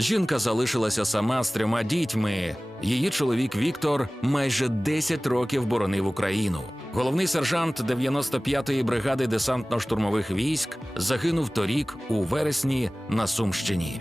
Жінка залишилася сама з трьома дітьми. Її чоловік Віктор майже 10 років боронив Україну. Головний сержант 95-ї бригади десантно-штурмових військ загинув торік у вересні на Сумщині.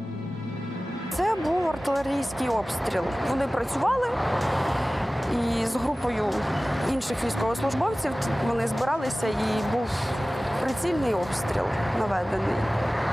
Це був артилерійський обстріл. Вони працювали і з групою інших військовослужбовців вони збиралися і був прицільний обстріл наведений.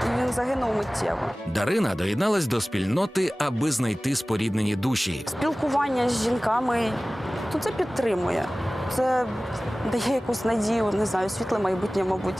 І він загинув миттєво. Дарина доєдналась до спільноти, аби знайти споріднені душі. Спілкування з жінками то це підтримує. Це дає якусь надію, не знаю, світле майбутнє, мабуть.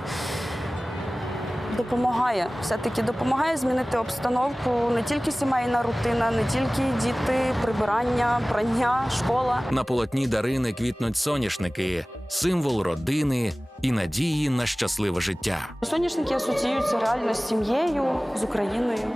Допомагає, все-таки допомагає змінити обстановку не тільки сімейна рутина, не тільки діти, прибирання, прання, школа. На полотні Дарини квітнуть соняшники, символ родини і надії на щасливе життя. Соняшники асоціюються реально з сім'єю, з Україною,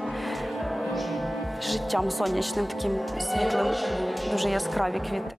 життям сонячним, таким світлим, дуже яскраві квіти.